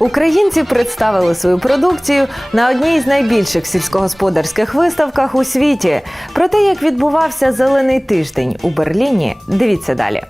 Українці представили свою продукцію на одній з найбільших сільськогосподарських виставках у світі. Про те, як відбувався зелений тиждень у Берліні, дивіться далі.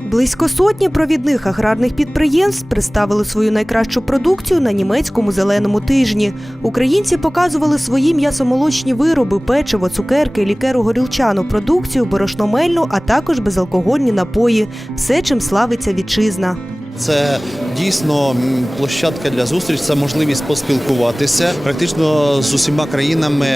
Близько сотні провідних аграрних підприємств представили свою найкращу продукцію на німецькому зеленому тижні. Українці показували свої м'ясомолочні вироби, печиво, цукерки, лікеру горілчану продукцію, борошномельну, а також безалкогольні напої. Все, чим славиться вітчизна. Це дійсно площадка для зустріч, це можливість поспілкуватися практично з усіма країнами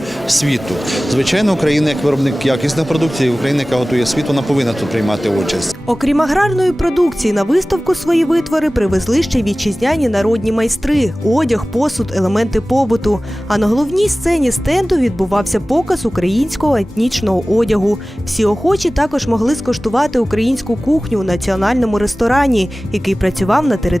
світу. Звичайно, Україна як виробник якісних продуктів, Україна, яка готує світ, вона повинна тут приймати участь. Окрім аграрної продукції, на виставку свої витвори привезли ще й вітчизняні народні майстри, одяг, посуд, елементи побуту. А на головній сцені стенду відбувався показ українського етнічного одягу. Всі охочі також могли скуштувати українську кухню у національному ресторані, який працював на території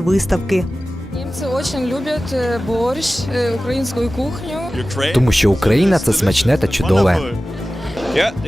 виставки. Німці дуже люблять е, борщ, українською українську кухню. Тому що Україна це смачне та чудове.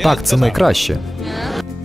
Так, це найкраще.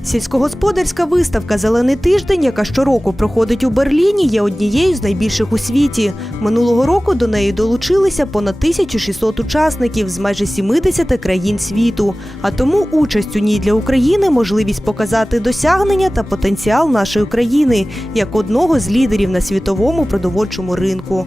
Сільськогосподарська виставка Зелений тиждень, яка щороку проходить у Берліні, є однією з найбільших у світі. Минулого року до неї долучилися понад 1600 учасників з майже 70 країн світу. А тому участь у ній для України можливість показати досягнення та потенціал нашої країни як одного з лідерів на світовому продовольчому ринку.